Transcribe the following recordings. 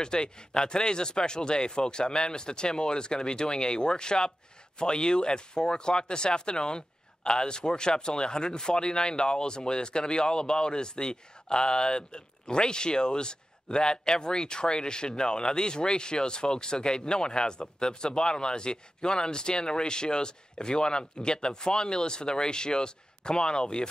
Thursday. Now, today's a special day, folks. Our man, Mr. Tim Ord, is going to be doing a workshop for you at 4 o'clock this afternoon. Uh, this workshop's only $149, and what it's going to be all about is the uh, ratios that every trader should know. Now, these ratios, folks, okay, no one has them. The, the bottom line is if you want to understand the ratios, if you want to get the formulas for the ratios, come on over. You've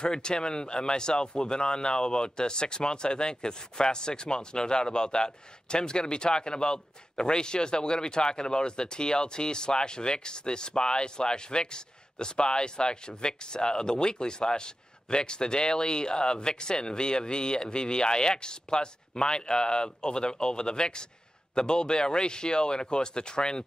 heard Tim and myself. We've been on now about uh, six months, I think. It's fast six months, no doubt about that. Tim's going to be talking about the ratios that we're going to be talking about is the TLT slash VIX, the SPY slash VIX, the SPY slash VIX, uh, the weekly slash VIX, the daily uh, VIXIN via VVIX plus my, uh, over the over the VIX, the bull bear ratio, and of course the trend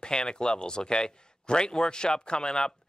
panic levels. Okay, great workshop coming up.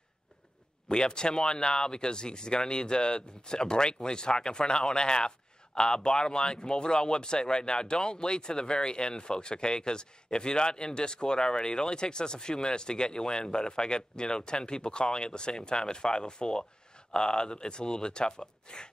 We have Tim on now because he's going to need a, a, break when he's talking for an hour and a half. Uh, bottom line, come over to our website right now. Don't wait to the very end, folks, okay? Because if you're not in Discord already, it only takes us a few minutes to get you in. But if I get, you know, 10 people calling at the same time at 5 or 4, uh, it's a little bit tougher.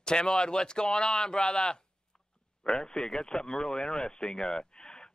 Tim Ord, what's going on, brother? Actually, I got something real interesting. Uh,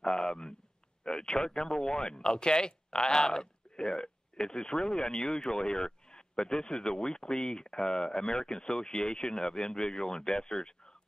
um, uh, chart number one. Okay, I have uh, it. It's, it's really unusual here, but this is the weekly uh, American Association of Individual Investors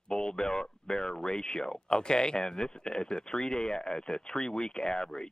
bull bear, bear ratio. Okay. And this is a three day, it's a three week average.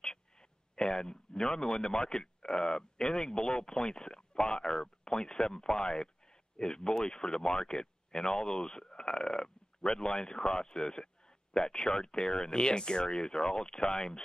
And normally, when the market uh, anything below 0.5 or 0.75 is bullish for the market, and all those uh, red lines across this, that chart there and the yes. pink areas are all times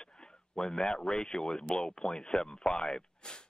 when that ratio was below 0.75.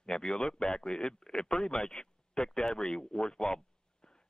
Now, if you look back, it, it pretty much picked every worthwhile,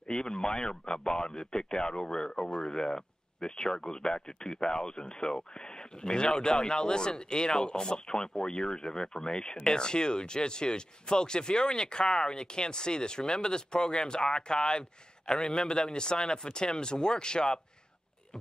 even minor uh, bottoms it picked out over over the this chart goes back to 2000. So, I mean, no doubt. Now, listen, you know, almost 24 years of information. It's huge. It's huge, folks. If you're in your car and you can't see this, remember this program's archived, and remember that when you sign up for Tim's workshop.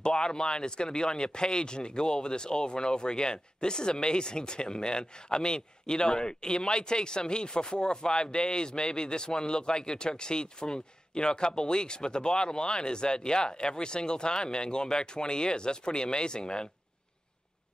Bottom line, it's going to be on your page, and you go over this over and over again. This is amazing, Tim, man. I mean, you know, right. you might take some heat for four or five days. Maybe this one looked like you took heat from you know, a couple weeks. But the bottom line is that, yeah, every single time, man, going back 20 years, that's pretty amazing, man.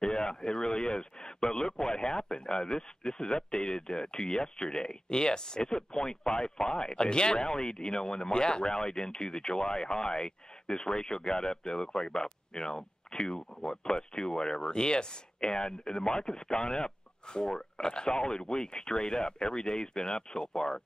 Yeah, it really is. But look what happened. Uh, this this is updated uh, to yesterday. Yes. It's at 0.55. Again. It rallied, you know, when the market yeah. rallied into the July high, this ratio got up to look like about, you know, two, what, plus two, whatever. Yes. And the market's gone up for a solid week straight up. Every day's been up so far.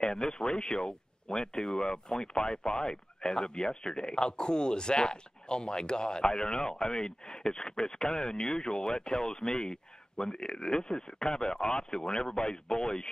And this ratio went to uh, 0.55 as of yesterday. How cool is that? oh my God! I don't know. I mean, it's it's kind of unusual. That tells me when this is kind of an opposite. When everybody's bullish,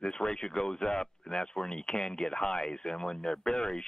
this ratio goes up, and that's when you can get highs. And when they're bearish,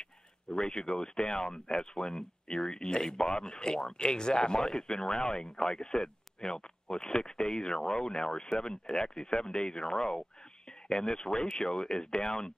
the ratio goes down. That's when you're you bottom form. Exactly. The market's been rallying, like I said, you know, with six days in a row now, or seven, actually seven days in a row, and this ratio is down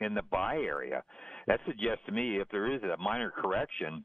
in the buy area. That suggests to me if there is a minor correction,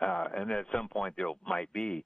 uh, and at some point there might be,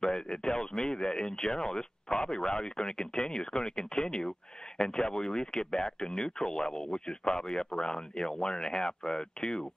but it tells me that in general this probably rally is going to continue. It's going to continue until we at least get back to neutral level, which is probably up around you know one and a half, uh, two.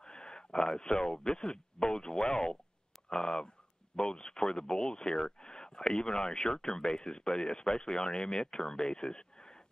Uh, so this is bodes well, uh, bodes for the bulls here, even on a short-term basis, but especially on a mid-term basis.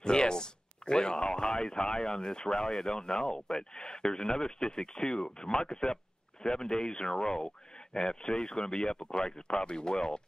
So, yes. You know, how high is high on this rally, I don't know. But there's another statistic too. If the market's up seven days in a row, and if today's going to be up, looks like it probably will.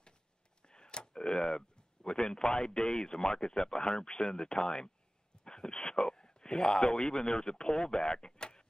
Uh, within five days, the market's up 100% of the time. so, wow. so even there's a pullback,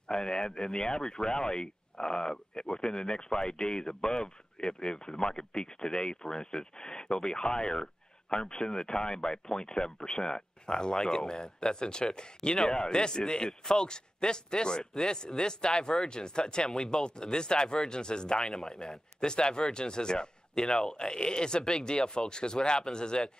and, and, and the average rally uh, within the next five days above, if, if the market peaks today, for instance, it'll be higher 100% of the time by 0.7%. I like so, it, man. That's interesting. You know, yeah, this, folks, this, this, this, this divergence. Tim, we both. This divergence is dynamite, man. This divergence is, yeah. you know, it's a big deal, folks. Because what happens is that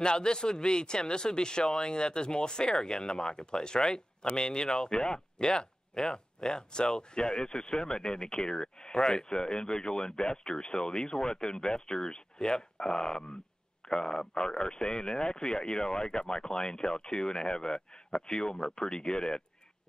now this would be Tim. This would be showing that there's more fear again in the marketplace, right? I mean, you know. Yeah. Yeah. Yeah, yeah. So yeah, it's a sentiment indicator. Right. It's uh, individual investors. So these are what the investors. Yep. Um, uh, are, are saying, and actually, you know, I got my clientele too, and I have a, a few of them are pretty good at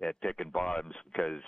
at picking bottoms because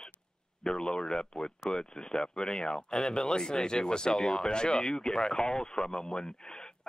they're loaded up with puts and stuff. But anyhow, and they've been listening they, they to you for so do. long. But sure. I do get right. calls from them when,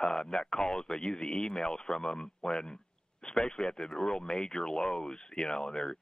uh, not calls, but usually emails from them when, especially at the real major lows. You know, and they're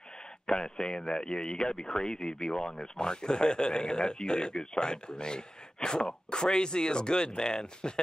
kind of saying that yeah, you got to be crazy to be long this market type thing, and that's usually a good sign for me. So crazy is so, good, man.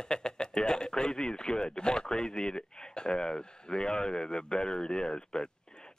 yeah, crazy is good. The more crazy it, uh, they are, the, the better it is. But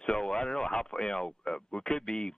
so I don't know how you know uh, we could be.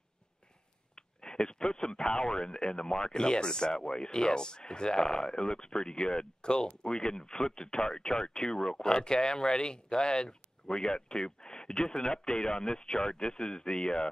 It's put some power in in the market. I'll yes. put it that way. So yes, exactly. uh, it looks pretty good. Cool. We can flip to tar- chart two real quick. Okay, I'm ready. Go ahead. We got two. Just an update on this chart. This is the uh,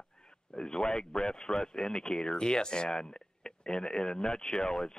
Zweig breadth thrust indicator. Yes. And in in a nutshell, it's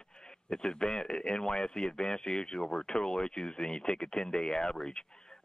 it's advan- NYSE advanced issues over total issues, and you take a 10-day average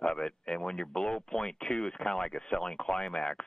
of it. And when you're below 0.2, it's kind of like a selling climax.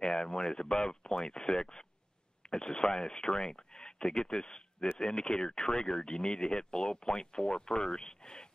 And when it's above 0.6, it's a sign of strength. To get this this indicator triggered, you need to hit below 0.4 first.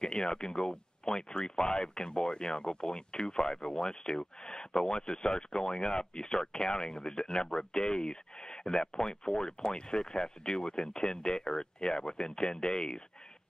You know, it can go 0.35 can you know go 0.25 if it wants to, but once it starts going up, you start counting the number of days, and that 0.4 to 0.6 has to do within 10 days, or yeah, within 10 days.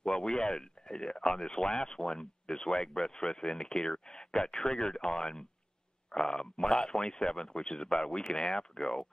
Well, we had uh, on this last one, this Zweig breadth thrust indicator got triggered on uh, March 27th, which is about a week and a half ago,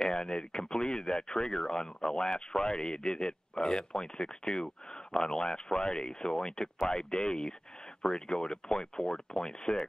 and it completed that trigger on uh, last Friday. It did hit uh, Yep. 0.62 on last Friday, so it only took five days for it to go to 0.4 to 0.6.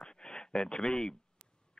And to me,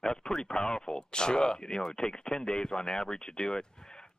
that's pretty powerful. Sure. Uh, you know, it takes 10 days on average to do it,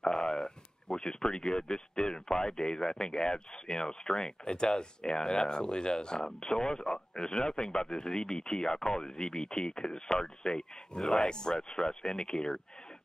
uh, which is pretty good. This did in five days. I think adds you know strength. It does. And, it uh, absolutely does. Um, so uh, there's another thing about this ZBT. I'll call it ZBT because it's hard to say. It's like Yes. stress indicator.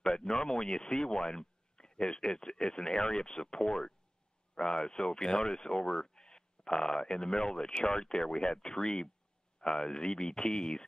But normally when you see one, it's it's, it's an area of support. Uh, so if you Yeah. notice over uh, in the middle of the chart there, we had three uh, ZBTs.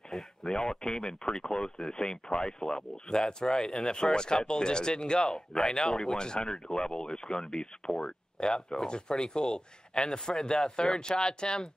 They all came in pretty close to the same price levels. That's right. And the So first couple just didn't go. I know. which is- 4100 level is going to be support. Yeah, So- which is pretty cool. And the the third chart, Tim.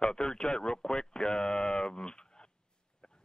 Oh, third chart, real quick. Um,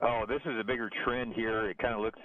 oh, this is a bigger trend here. It kind of looks.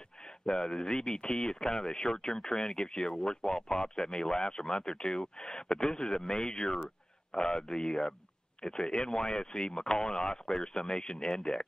Uh, the ZBT is kind of a short-term trend. It gives you a worthwhile pops that may last a month or two, but this is a major. Uh, the uh, it's a NYSE McClellan Oscillator Summation Index.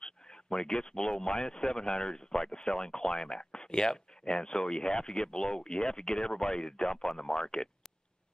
When it gets below minus 700, it's like a selling climax. Yep. And so you have to get below, you have to get everybody to dump on the market.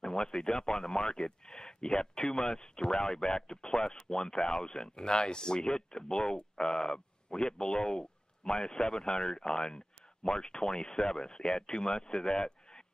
And once they dump on the market, you have two months to rally back to plus 1,000. Nice. We hit below, uh, we hit below minus 700 on March 27th. You add two months to that.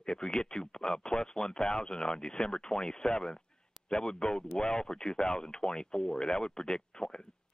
If we get to uh, plus 1,000 on December 27th, that would bode well for 2024. That would predict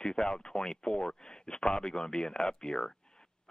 2024 is probably going to be an up year.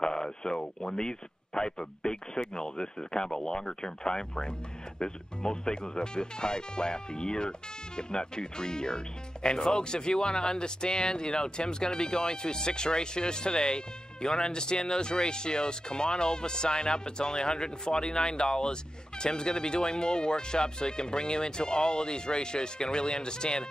Uh, so when these type of big signals, this is kind of a longer term time frame. This most signals of this type last a year, if not two, three years. And So- folks, if you want to understand, you know, Tim's going to be going through six ratios today. You want to understand those ratios? Come on over, sign up. It's only $149. Tim's going to be doing more workshops so he can bring you into all of these ratios. You can really understand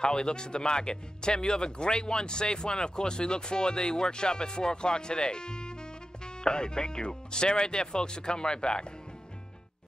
how he looks at the market. Tim, you have a great one, safe one. Of course, we look forward to the workshop at 4 o'clock today. All right, thank you. Stay right there, folks. We'll come right back.